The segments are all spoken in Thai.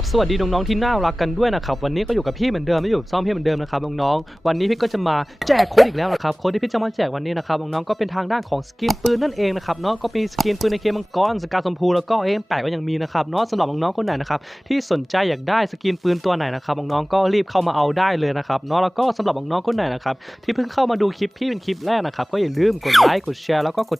บสวัสดีน้องๆที่น่ารักกันด้วยนะครับวันนี้ก็อยู่กับพี่เหมือนเดิมไม่อยู่ซ่อมพี่เหมือนเดิมนะครับน้องๆวันนี้พี่ก็จะมาแจกโค้ดอีกแล้วนะครับโค้ดที่พี่จะมาแจกวันนี้นะครับน้องๆก็เป็นทางด้านของสกินปืนนั่นเองนะครับเนาะก็มีสกินปืนในเกมมังกรสกาชมพูแล้วก็เอ็มแปดก็ยังมีนะครับเนาะสำหรับน้องๆคนไหนนะครับที่สนใจอยากได้สกินปืนตัวไหนนะครับน้องๆก็รีบเข้ามาเอาได้เลยนะครับเนาะแล้วก็สำหรับน้องๆคนไหนนะครับที่เพิ่งเข้ามาดูคลิปพี่เป็นคลิปแรกนะครับก็อย่าลืมกดไลค์กดแชร์แล้วก็กด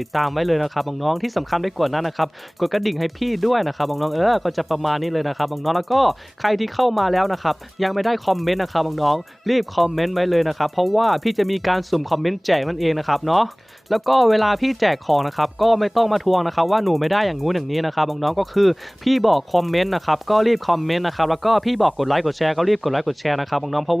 ติดตามไว้เลยนะครับน้องๆที่สำคัญไปกว่านั้นนะครับกดกระดิ่งให้พี่ด้วยนะครับน้องๆเออก็จะประมาณนี้เลยนะครับน้องๆแล้วก็ใครที่เข้ามาแล้วนะครับยังไม่ได้คอมเมนต์นะครับน้องๆรีบคอมเมนต์ไว้เลยนะครับเพราะว่าพี่จะมีการสุ่มคอมเมนต์แจกนั่นเองนะครับเนาะแล้วก็เวลาพี่แจกของนะครับก็ไม่ต้องมาทวงนะครับว่าหนูไม่ได้อย่างงู้นอย่างนี้นะครับน้องๆก็คือพี่บอกคอมเมนต์นะครับก็รีบคอมเมนต์นะครับแล้วก็พี่บอกกดไลค์กดแชร์ก็รีบกดไลค์กดแชร์นะครับน้องๆเพราะ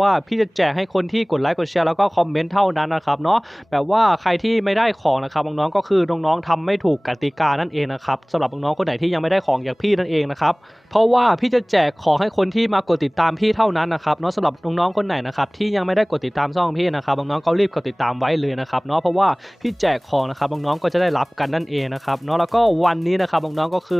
ว่าพี่จะแจกให้คนที่กดไลค์กดแชร์แล้วก็คอมเมนต์เท่านั้นนะครับเนาะแบบว่าใครที่ไม่ได้ของนะครับน้องๆก็คือน้องๆทำไม่ถูกกติกานั่นเองนะครับสำหรับน้องๆคนไหนที่ยังไม่ได้ของอย่างพี่นั่นเองนะครับเพราะว่าพี่จะแจจกของให้คนที่มากดติดตามพี่เท่านั้นนะครับเนาะสำหรับน้องๆคนไหนนะครับที่ยังไม่ได้กดติดตามช่องพี่นะครับน้องๆก็รีบกดติดตามไว้เลยนะครับเนาะเพราะว่าพี่แจกของนะครับน้องๆก็จะได้รับกันนั่นเองนะครับเนาะแล้วก็วันนี้นะครับน้องๆก็คื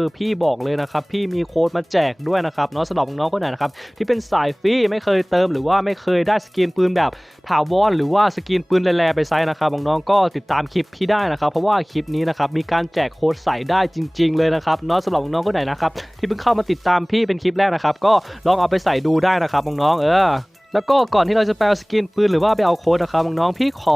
อพี่บอกเลยนะครับพี่มีโค้ดมาแจกด้วยนะครับเนาะสำหรับน้องๆคนไหนนะครับที่เป็นสายฟรีไม่เคยเติมหรือว่าไม่เคยได้สกินปืนแบบถาวรหรือว่าสกินปืนแร่ๆไปไซส์นะครับน้องๆก็ติดตามคลิปพี่ได้นะครับ เพราะว่าคลิปนี้นะครับมีการแจกโค้ดใส่ได้จริง ๆ เลยนะครับเนาะสำหรับน้องๆคนไหนนะครับที่เพิ่งเข้ามาติดตามพี่เป็นคลิปแรกนะครับ ก็ลองเอาไปใส่ดูได้นะครับน้องๆเออ แล้วก็ก่อนที่เราจะไปเอาสกินปืนหรือว่าไปเอาโค้ดนะครับน้องๆพี่ขอ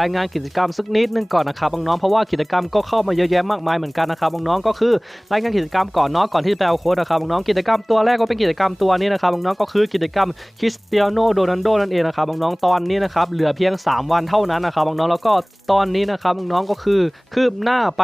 รายงานกิจกรรมสักนิดนึงก่อนนะครับน้องๆเพราะว่ากิจกรรมก็เข้ามาเยอะแยะมากมายเหมือนกันนะครับน้องๆก็คือรายงานกิจกรรมก่อนเนาะก่อนที่จะไปเอาโค้ดนะครับน้องๆกิจกรรมตัวแรกก็เป็นกิจกรรมตัวนี้นะครับน้องๆก็คือกิจกรรมคริสเตียโนโดนัลโดนั่นเองนะครับน้องๆตอนนี้นะครับเหลือเพียง 3 วันเท่านั้นนะครับน้องๆแล้วก็ตอนนี้นะครับน้องๆก็คือคืบหน้าไป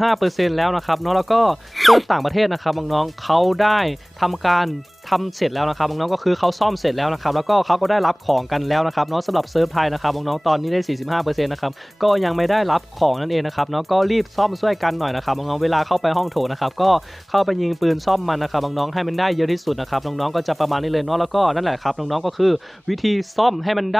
45%แล้วนะครับเนาะแล้วก็เพื่อนต่างประเทศนะครับน้องๆเขาได้ทำการ ทำเสร็จแล้วนะครับน้องๆก็คือเขาซ่อมเสร็จแล้วนะครับแล้วก็เขาก็ได้รับของกันแล้วนะครับเนาะสำหรับเซิร์ฟไทยนะครับน้องๆตอนนี้ได้ 45%นะครับก็ยังไม่ได้รับของนั่นเองนะครับเนาะก็รีบซ่อมช่วยกันหน่อยนะครับน้องๆเวลาเข้าไปห้องโถนะครับก็เข้าไปยิงปืนซ่อมมันนะครับน้องๆให้มันได้เยอะที่สุดนะครับน้องๆก็จะประมาณนี้เลยเนาะแล้วก็นั่นแหละครับน้องๆก็คือวิธีซ่อมให้มันไ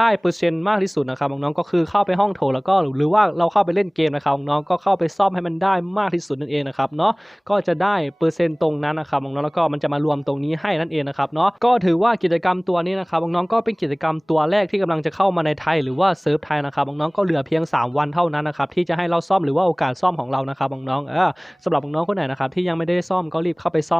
ด้เปอร์เซ็นต์มากที่สุดนะครับน้องๆก็คือเข้าไปห้องโถแล้วก็หรือว่าเราเข้าไปเล่นเกมนะครับน้องๆก็เข้าไปซ่อมให้มันได้มากที่สุดนั่นเองนะครับเนาะก็จะได้เปอร์เซ็นต์ตรงนั้นนะครับน้องๆแล้วก็มันจะมารวมตรงนี้ให้นั่นเองนะครับเนาะก็ถือว่ากิจกรรมตัวนี้นะครับน้องๆก็เป็นกิจกรรมตัวแรกที่กำลังจะเข้ามาในไทยหรือว่าเซิร์ฟไทยนะครับน้องๆก็เหลือเพียง 3 วันเท่านั้นนะครับที่จะให้เราซ่อมหรือว่าโอกาสซ่อมของเรานะครับน้องๆเออสำหรับน้องๆคนไหนนะครับที่ยังไม่ได้ซ่อมก็รีบเข้าไปซ่อ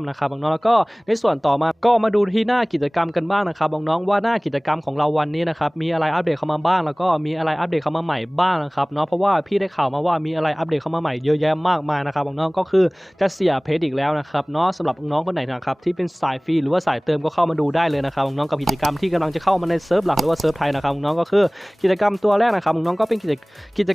มนะครับน้องๆแล้วก็ในส่วนต่อมาก็มาดูที่หน้ากิจกรรมกันบ้างนะครับน้องๆว่าหน้ากิจกรรมของเราวันนี้นะครับมีอะไรอัปเดตเข้ามาบ้าง แล้วก็มีอะไรอัปเดตเข้ามาใหม่บ้างนะครับเนาะเพราะว่าพี่ได้ข่าวมาว่ามีอะไรอัปเดตเข้ามาใหม่เยอะแยะมากมายนะครับน้องๆก็คือจะเสียเพจอีกแล้วนะครับเนาะสำหรับน้องคนไหนนะครับที่เป็นสายฟรีหรือว่าสายเติมก็เข้ามาดูได้เลยนะครับน้องกับกิจกรรมที่กำลังจะเข้ามาในเซิร์ฟหลักหรือว่าเซิร์ฟไทยนะครับน้องก็คือกิจกรรมตัวแรกนะครับน้องก็เป็นกิจกิจ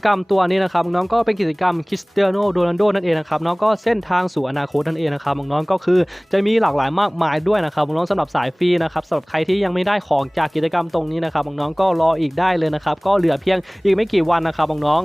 กรรมตัวนี้นะครับน้องก็เป็นกิจกรรมคริสเตียโนโรนัลโดนั่นเองนะครับน้องก็เส้นทางสู่อนาคตนั่นเองนะครับน้องก็คือจะมีหลากหลายมากมายด้วยนะครับน้องๆสำหรับสายฟรีนะครับสำหรับใครที่ยังไม่ได้ของจากกิจกรรมตรงนี้นะครับน้องก็รออีกได้เลยนะครับก็เหลือเพียงอีกไม่กี่วันนะครับน้อง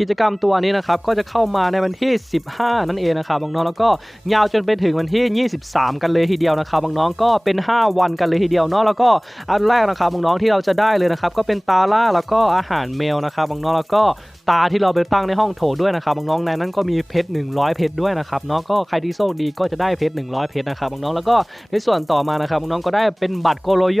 กิจกรรมตัวนี้นะครับก็จะเข้ามาในวันที่ 15 นั่นเองนะครับน้องๆแล้วก็ยาวจนไปถึงวันที่ 23 กันเลยทีเดียวนะครับน้องๆก็เป็น 5 วันกันเลยทีเดียวเนาะแล้วก็อันแรกนะครับน้องๆที่เราจะได้เลยนะครับก็เป็นตาล่าแล้วก็อาหารแมวนะครับน้องๆแล้วก็ ตาที่เราไปตั้งในห้องโถด้วยนะครับน้องๆในนั้นก็มีเพชร100 เพชรด้วยนะครับเนาะก็ใครที่โชคดีก็จะได้เพชร100 เพชรนะครับน้องๆแล้วก็ในส่วนต่อมานะครับน้องๆก็ได้เป็นบัตรโกโลย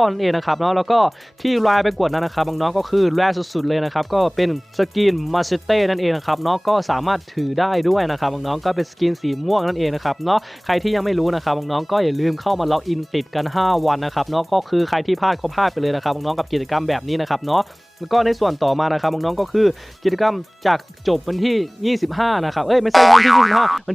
อนนเองนะครับเนาะแล้วก็ที่รายไปกวดนั้นนะครับน้องๆก็คือแรสุดๆเลยนะครับก็เป็นสกินมาสเต้นั่นเองนะครับเนาะก็สามารถถือได้ด้วยนะครับน้องๆก็เป็นสกินสีม่วงนั่นเองนะครับเนาะใครที่ยังไม่รู้นะครับน้องๆก็อย่าลืมเข้ามาล็อกอินติดกัน 5 วันนะครับเนาะก็คือใครที่พลาดก็พลาดไปเลยนะครับน้องๆกับกิจกรรมแบบนี้นะครับเนาะ แล้วก็ในส่วนต่อมานะครับน้องๆก็คือกิจกรรมจากจบวันที่ 25 นะครับ เอ้ยไม่ใช่วันที่ 25 วัน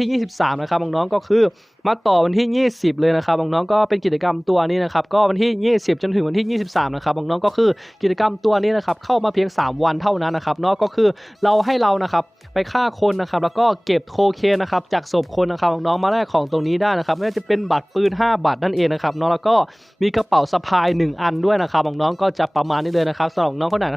ที่ 23 นะครับน้องๆก็คือ มาต่อวันที่ 20 เลยนะครับน้องๆก็เป็นกิจกรรมตัวนี้นะครับก็วันที่ 20 จนถึงวันที่ 23 นะครับน้องๆก็คือกิจกรรมตัวนี้นะครับเข้ามาเพียง 3 วันเท่านั้นนะครับนาะก็คือเราให้เรานะครับไปฆ่าคนนะครับแล้วก็เก็บโคเคนนะครับจากศพคนนะครับน้องๆมาแลกของตรงนี้ได้นะครับไม่ว่าจะเป็นบัตรปืน 5 บัตรนั่นเองนะครับเนาะแล้วก็มีกระเป๋าสะพาย 1 อันด้วยนะครับน้องๆก็จะประมาณนี้เลยนะครับสำหรับน้องคนไหนน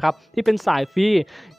ะครับที่เป็นสายฟรี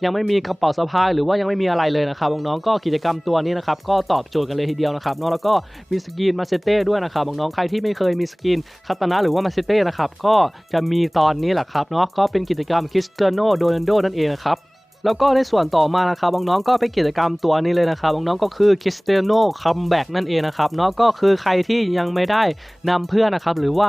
ยังไม่มีกระเป๋าสะพาย หรือว่ายังไม่มีอะไรเลยนะครับน้องๆก็กิจกรรมตัวนี้นะครับก็ตอบโจทย์กันเลยทีเดียวนะครับเนาะแล้วก็มีสกินมาเซเต้ด้วยนะครับน้องๆใครที่ไม่เคยมีสกินคาตานะหรือว่ามาเซเต้นะครับก็จะมีตอนนี้แหละครับเนาะก็เป็นกิจกรรมคริสเตียโนโดนันโดนั่นเองนะครับแล้วก็ในส่วนต่อมานะครับน้องๆก็เป็นกิจกรรมตัวนี้เลยนะครับน้องๆก็คือคริสเตียโนคัมแบ็กนั่นเองนะครับเนาะก็คือใครที่ยังไม่ได้นำเพื่อนนะครับหรือว่า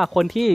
คนที่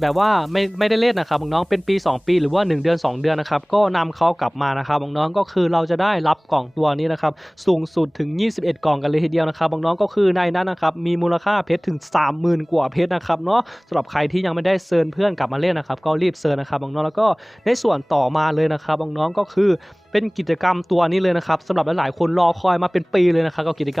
แบบว่าไม่ไม่ได้เล่นนะครับน้องเป็นปี 2 ปีหรือว่า 1 เดือน 2 เดือนนะครับก็นำเขากลับมานะครับน้องก็คือเราจะได้รับกล่องตัวนี้นะครับสูงสุดถึง 21 กล่องกันเลยทีเดียวนะครับน้องก็คือในนั้นนะครับมีมูลค่าเพชรถึง 30,000 กว่าเพชรนะครับเนาะสำหรับใครที่ยังไม่ได้เซิร์นเพื่อนกลับมาเล่นนะครับก็รีบเซิร์นนะครับน้องแล้วก็ในส่วนต่อมาเลยนะครับน้องก็คือ เป็นกิจกรรมตัวนี้เลยนะครับสำหรับหลายๆคนรอคอยมาเป็นปีเลยนะครับกับกิจกร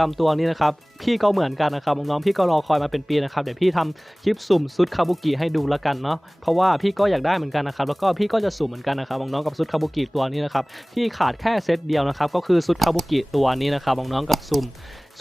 รมตัวนี้นะครับพี่ก็เหมือนกันนะครับน้องๆพี่ก็รอคอยมาเป็นปีนะครับเดี๋ยวพี่ทำคลิปสุ่มซุดคาบุกิให้ดูแล้วกันเนาะเพราะว่าพี่ก็อยากได้เหมือนกันนะครับแล้วก็พี่ก็จะสุ่มเหมือนกันนะครับน้องๆกับซุดคาบุกิตัวนี้นะครับที่ขาดแค่เซตเดียวนะครับก็คือซุดคาบุกิตัวนี้นะครับน้องๆกับสุ่ม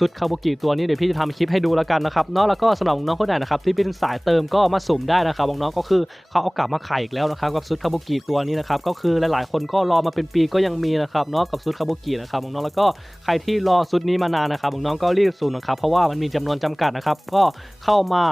ซุดคาบุกิตัวนี้เดี๋ยวพี่จะทำคลิปให้ดูแล้วกันนะครับเนาะแล้วก็สำหรับน้องคนไหนนะครับที่เป็นสายเติมก็มาสุ่มได้นะครับน้องก็คือเขาเอากลับมาขายอีกแล้วนะครับกับซุดคาบุกิตัวนี้นะครับก็คือหลายๆ คนก็รอมาเป็นปีก็ยังมีนะครับเนาะกับซุดคาบุกินะครับน้องแล้วก็ใครที่รอซุดนี้มานานนะครับน้องก็รีบสุ่มนะครับเพราะว่ามันมีจำนวนจำกัดนะครับก็เข้ามา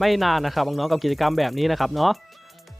ไม่นานนะครับน้องกับกิจกรรมแบบนี้นะครับเนาะ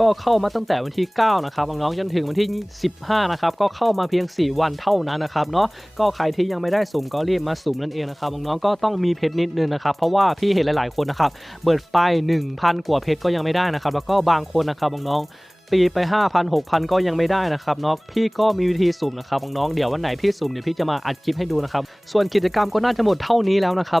ก็เข้ามาตั้งแต่วันที่ 9 นะครับน้องๆจนถึงวันที่ 15 นะครับ ก็เข้ามาเพียง 4 วันเท่านั้นนะครับเนาะก็ใครที่ยังไม่ได้สุ่มก็รีบมาสุ่มนั่นเองนะครับน้องๆก็ต้องมีเพชรนิดนึงนะครับ เพราะว่าพี่เห็นหลายๆคนนะครับเบิดไป 1,000 กว่าเพชรก็ยังไม่ได้นะครับ แล้วก็บางคนนะครับน้องๆ ตีไป 5,000 6,000 ก็ยังไม่ได้นะครับเนาะพี่ก็มีวิธีสุ่มนะครับน้องเดี๋ยววันไหนพี่สุ่มเดี๋ยวพี่จะมาอัดคลิปให้ดูนะครับส่วนกิจกรรมก็น่าจะหมดเท่านี้แล้วนะครับ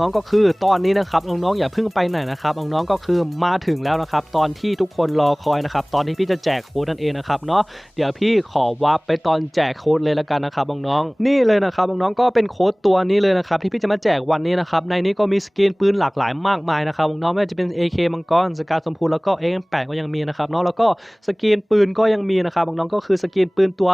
น้องก็คือตอนนี้นะครับน้องๆอย่าเพิ่งไปไหนนะครับน้องก็คือมาถึงแล้วนะครับตอนที่ทุกคนรอคอยนะครับตอนที่พี่จะแจกโค้ดนั่นเองนะครับเนาะเดี๋ยวพี่ขอวาร์ปไปตอนแจกโค้ดเลยละกันนะครับน้องๆนี่เลยนะครับน้องๆก็เป็นโค้ดตัวนี้เลยนะครับที่พี่จะมาแจกวันนี้นะครับในนี้ก็มีสกินปืนหลากหลายมากมายนะครับน้องๆไม่ว่าจะเป็น AK มังกรสกาสมพูแล้วก็ AM8 ก็ยังมีนะครับเนาะแล้วก็สกินปืนก็ยังมีนะครับน้องๆก็คือสกินปืนตัว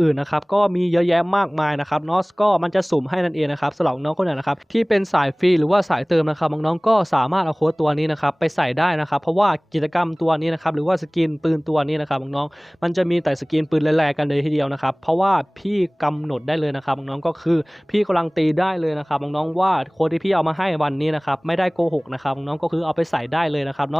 อื่นนะครับก็มีเยอะแยะมากมายนะครับนาะก็มันจะสุ่มให้นั่นเองนะครับสำหรับน้องคนไหนนะครับที่เป็นสายฟรีหรือว่าสายเติมนะครับน้องๆก็สามารถเอาโค้ดตัวนี้นะครับไปใส่ได้นะครับเพราะว่ากิจกรรมตัวนี้นะครับหรือว่าสกินปืนตัวนี้นะครับน้องๆมันจะมีแต่สกินปืนแร่ๆกันเลยทีเดียวนะครับเพราะว่าพี่กำหนดได้เลยนะครับน้องๆก็คือพี่กำลังตีได้เลยนะครับน้องๆว่าโค้ดที่พี่เอามาให้วันนี้นะครับไม่ได้โกหกนะครับน้องก็คือเอาไปใส่ได้เลยนะครับนา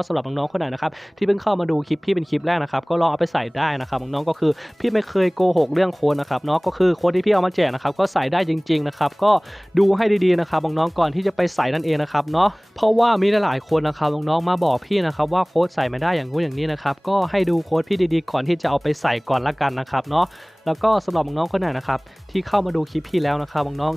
ะสำหรับน้องๆคนไหนนะครับที่เพิ่งเข้ามาดูคลิปพี่เป็นคลิปแรกนะครับก็ลองเอาไปใส่ได้นะครับน้องๆก็คือพี่ไม่เคยโกหกเรื่องโค้ดนะครับเนอะก็คือโค้ดที่พี่เอามาแจกนะครับก็ใส่ได้จริงๆนะครับก็ดูให้ดีๆนะครับน้องๆก่อนที่จะไปใส่นั่นเองนะครับเนาะเพราะว่ามีหลายๆคนนะครับน้องๆมาบอกพี่นะครับว่าโค้ดใส่ไม่ได้อย่างงู้นอย่างนี้นะครับก็ให้ดูโค้ดพี่ดีๆก่อนที่จะเอาไปใส่ก่อนละกันนะครับเนาะ แล้วก็สำหรับน้องคนไหนนะครับที่เข้ามาดูคลิปพี่แล้วนะครับน้อง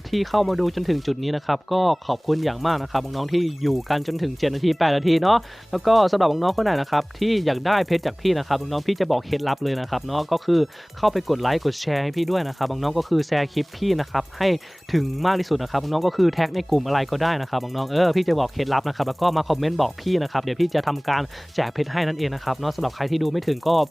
ที่เข้ามาดูจนถึงจุดนี้นะครับก็ขอบคุณอย่างมากนะครับน้องที่อยู่กันจนถึง7นาที8นาทีเนาะแล้วก็สำหรับน้องคนไหนนะครับที่อยากได้เพชรจากพี่นะครับน้องพี่จะบอกเคล็ดลับเลยนะครับเนาะก็คือเข้าไปกดไลค์กดแชร์ให้พี่ด้วยนะครับน้องก็คือแชร์คลิปพี่นะครับให้ถึงมากที่สุดนะครับน้องก็คือแท็กในกลุ่มอะไรก็ได้นะครับน้องเออพี่จะบอกเคล็ดลับนะครับแล้วก็มาคอมเมนต์บอกพี่นะครับเดี๋ยวพี่จะทำการแจกเพชรให้นั่นเองนะครับเนาะสำหรับใครที่ดูไม่ถึงก็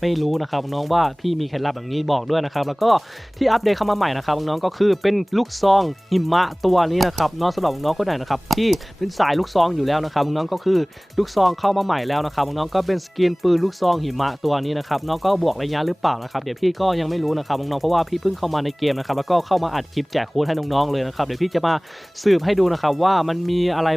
ไม่รู้นะครับน้องว่าพี่มีเคล็ดลับอย่างนี้บอกด้วยนะครับแล้วก็ที่อัปเดตเข้ามาใหม่นะครับน้องก็คือเป็นลูกซองหิมะตัวนี้นะครับเนาะสำหรับน้องคนไหนนะครับที่เป็นสายลูกซองอยู่แล้วนะครับน้องก็คือลูกซองเข้ามาใหม่แล้วนะครับน้องก็เป็นสกินปืนลูกซองหิมะตัวนี้นะครับน้องก็บวกระยะหรือเปล่านะครับเดี๋ยวพี่ก็ยังไม่รู้นะครับน้องเพราะว่าพี่เพิ่งเข้ามาในเกมนะครับแล้วก็เข้ามาอัดคลิปแจกโค้ดให้น้องๆเลยนะครับเดี๋ยวพี่จะมาสืบให้ดูนะครับว่ามันมีอะไร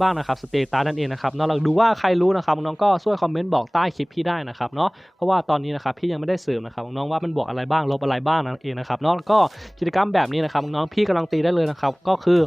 บ้างนะครับสเตตัสนั่นเองนะครับเนาะเราดูว่าใครรู้นะครับน้องก็ช่วยคอมเมนต์บอกใต้คลิปพี่ได้นะครับเนาะเพราะว่าตอนนี้นะครับพี่ยังไม่ได้สืบนะครับน้องว่ามันบวกอะไรบ้างลบอะไรบ้างนั่นเองนะครับน้องก็กิจกรรมแบบนี้นะครับน้องพี่กำลังตีได้เลยนะครับก็คือ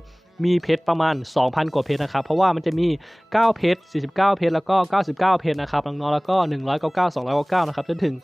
มีเพชรประมาณ 2,000 กว่าเพชรนะครับ เพราะว่ามันจะมี 9 เพชร 49 เพชร แล้วก็ 99 เพชรนะครับน้องๆแล้วก็ 199 299 นะครับ จนถึง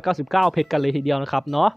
999 เพชรกันเลยทีเดียวนะครับเนาะ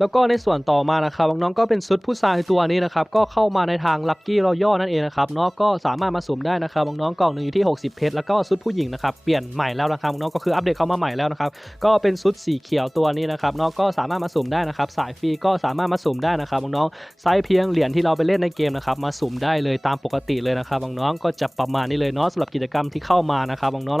แล้วก็ในส่วนต่อมานะครับน้องๆก็เป็นชุดผู้ชายตัวนี้นะครับก็เข้ามาในทางลัคกี้รอยัลนั่นเองนะครับเนาะก็สามารถมาสุมได้นะครับน้องๆกล่องหนึ่งอยู่ที่ 60 เพชรแล้วก็ชุดผู้หญิงนะครับเปลี่ยนใหม่แล้วนะครับน้องก็คืออัปเดตเข้ามาใหม่แล้วนะครับก็เป็นชุดสีเขียวตัวนี้นะครับเนาะก็สามารถมาสุมได้นะครับสายฟรีก็สามารถมาสุมได้นะครับน้องๆไซส์เพียงเหรียญที่เราไปเล่นในเกมนะครับมาสุมได้เลยตามปกติเลยนะครับน้องๆก็จะประมาณนี้เลยเนาะสำหรับกิจกรรมที่เข้ามานะครับน้องๆ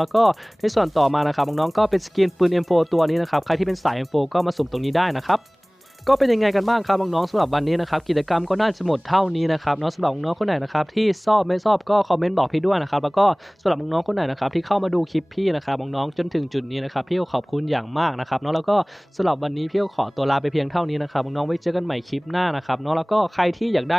แล้วก็ในส่วนต่อมานะครับน้องๆก็เป็นสกินปืน M4 ตัวนี้นะครับใครที่เป็นสาย M4 ก็มาสุ่มตรงนี้ได้นะครับ ก็เป็นยังไงกันบ้างครับน้องๆสำหรับวันนี้นะครับกิจกรรมก็น่าจะหมดเท่านี้นะครับเนาะสำหรับน้องคนไหนนะครับที่ชอบไม่ชอบก็คอมเมนต์บอกพี่ด้วยนะครับแล้วก็สำหรับน้องคนไหนนะครับที่เข้ามาดูคลิปพี่นะครับน้องๆจนถึงจุดนี้นะครับพี่ก็ขอบคุณอย่างมากนะครับเนาะแล้วก็สำหรับวันนี้พี่ก็ขอตัวลาไปเพียงเท่านี้นะครับน้องๆไว้เจอกันใหม่คลิปหน้านะครับเนาะแล้วก็ใครที่อยากได้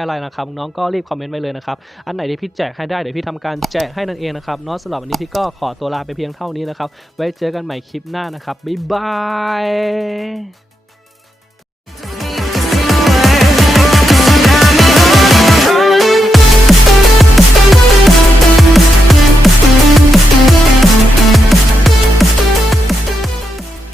อะไรนะครับน้องก็รีบคอมเมนต์ไว้เลยนะครับอันไหนที่พี่แจกให้ได้เดี๋ยวพี่ทำการแจกให้นั่นเองนะครับเนาะสำหรับวันนี้พี่ก็ขอตัวลาไปเพียงเท่านี้นะครับไว้เจอกันใหม่คลิปหน้านะครับบ๊ายบาย